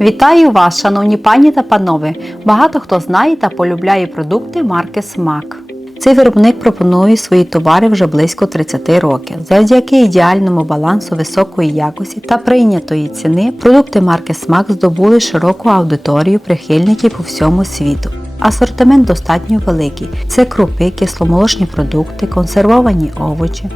Вітаю вас, шановні пані та панове! Багато хто знає та полюбляє продукти марки Смак. Цей виробник пропонує свої товари вже близько 30 років. Завдяки ідеальному балансу високої якості та прийнятої ціни продукти марки Смак здобули широку аудиторію прихильників по всьому світу. Асортимент достатньо великий. Це крупи, кисломолочні продукти, консервовані овочі,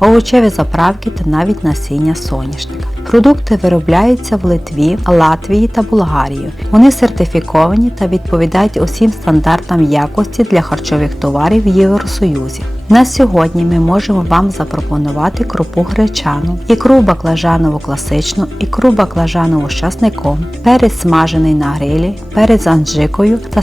овочеві заправки та навіть насіння соняшника. Продукти виробляються в Литві, Латвії та Болгарії. Вони сертифіковані та відповідають усім стандартам якості для харчових товарів в Євросоюзі. На сьогодні ми можемо вам запропонувати крупу гречану, ікру баклажанову класичну, ікру баклажанову з часником, перець смажений на грилі, перець з анджикою та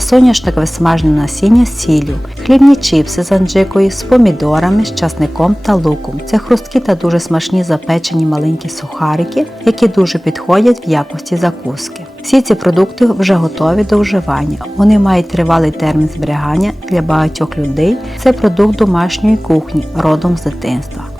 соняшникове смажене насіння з сіллю, хлібні чіпси з анджикою з помідорами, з часником та луком. Це хрусткі та дуже смачні запечені маленькі сухарики, які дуже підходять в якості закуски. Всі ці продукти вже готові до вживання. Вони мають тривалий термін зберігання для багатьох людей. Це продукт домашньої кухні, родом з дитинства.